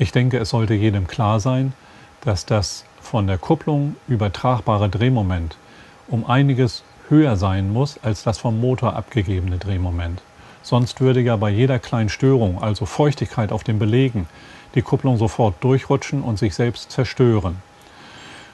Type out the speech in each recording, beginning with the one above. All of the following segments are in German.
Ich denke, es sollte jedem klar sein, dass das von der Kupplung übertragbare Drehmoment um einiges höher sein muss als das vom Motor abgegebene Drehmoment. Sonst würde ja bei jeder kleinen Störung, also Feuchtigkeit auf den Belegen, die Kupplung sofort durchrutschen und sich selbst zerstören.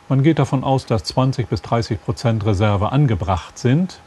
Man geht davon aus, dass 20 bis 30 Prozent Reserve angebracht sind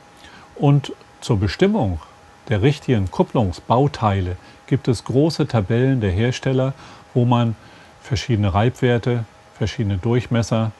und zur Bestimmung der richtigen Kupplungsbauteile gibt es große Tabellen der Hersteller, wo man verschiedene Reibwerte, verschiedene Durchmesser,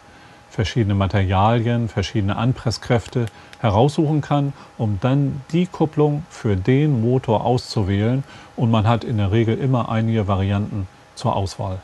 verschiedene Materialien, verschiedene Anpresskräfte heraussuchen kann, um dann die Kupplung für den Motor auszuwählen. Und man hat in der Regel immer einige Varianten zur Auswahl.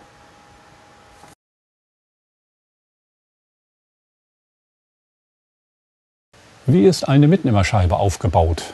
Wie ist eine Mitnehmerscheibe aufgebaut?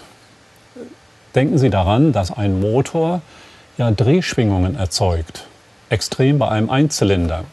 Denken Sie daran, dass ein Motor ja Drehschwingungen erzeugt, extrem bei einem Einzylinder.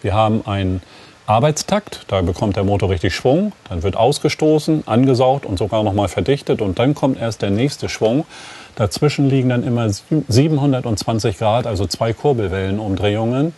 Wir haben einen Arbeitstakt, da bekommt der Motor richtig Schwung, dann wird ausgestoßen, angesaugt und sogar nochmal verdichtet und dann kommt erst der nächste Schwung. Dazwischen liegen dann immer 720 Grad, also zwei Kurbelwellenumdrehungen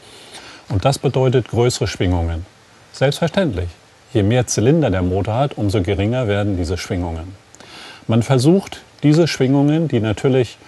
und das bedeutet größere Schwingungen. Selbstverständlich, je mehr Zylinder der Motor hat, umso geringer werden diese Schwingungen. Man versucht diese Schwingungen, die natürlich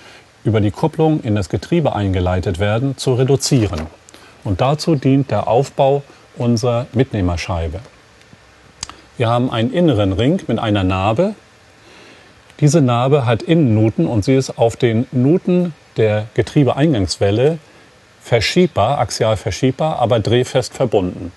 über die Kupplung in das Getriebe eingeleitet werden, zu reduzieren. Und dazu dient der Aufbau unserer Mitnehmerscheibe. Wir haben einen inneren Ring mit einer Narbe. Diese Narbe hat Innennuten und sie ist auf den Nuten der Getriebeeingangswelle verschiebbar, axial verschiebbar, aber drehfest verbunden.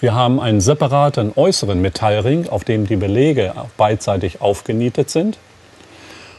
Wir haben einen separaten äußeren Metallring, auf dem die Belege beidseitig aufgenietet sind.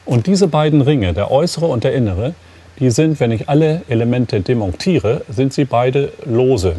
Und diese beiden Ringe, der äußere und der innere, die sind, wenn ich alle Elemente demontiere, sind sie beide lose,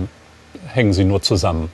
hängen sie nur zusammen.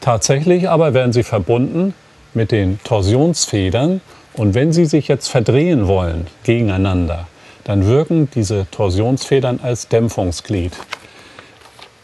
Tatsächlich aber werden sie verbunden mit den Torsionsfedern und wenn sie sich jetzt verdrehen wollen gegeneinander, dann wirken diese Torsionsfedern als Dämpfungsglied.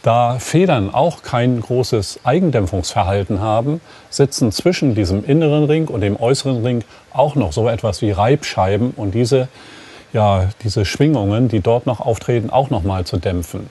Da Federn auch kein großes Eigendämpfungsverhalten haben, sitzen zwischen diesem inneren Ring und dem äußeren Ring auch noch so etwas wie Reibscheiben und diese, ja, diese Schwingungen, die dort noch auftreten, auch noch mal zu dämpfen.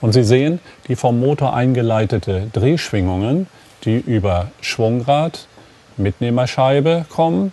Und Sie sehen die vom Motor eingeleitete Drehschwingungen, die über Schwungrad, Mitnehmerscheibe kommen,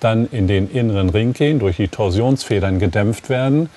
dann in den inneren Ring gehen, durch die Torsionsfedern gedämpft werden,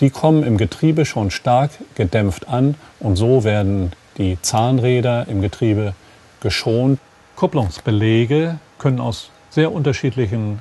die kommen im Getriebe schon stark gedämpft an und so werden die Zahnräder im Getriebe geschont. Kupplungsbelege können aus sehr unterschiedlichen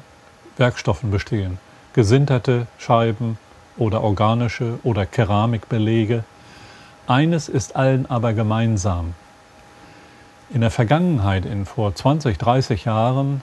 Werkstoffen bestehen. Gesinterte Scheiben oder organische oder Keramikbelege. Eines ist allen aber gemeinsam. In der Vergangenheit, in vor 20, 30 Jahren,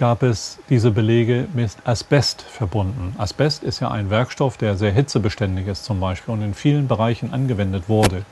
gab es diese Belege mit Asbest verbunden. Asbest ist ja ein Werkstoff, der sehr hitzebeständig ist zum Beispiel und in vielen Bereichen angewendet wurde.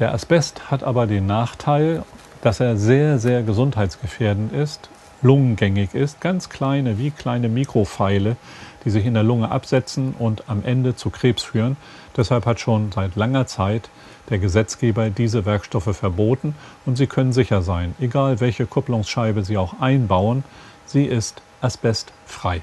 Der Asbest hat aber den Nachteil, dass er sehr, sehr gesundheitsgefährdend ist, lungengängig ist, ganz kleine, wie kleine Mikropfeile, die sich in der Lunge absetzen und am Ende zu Krebs führen. Deshalb hat schon seit langer Zeit der Gesetzgeber diese Werkstoffe verboten und Sie können sicher sein, egal welche Kupplungsscheibe Sie auch einbauen, sie ist asbestfrei.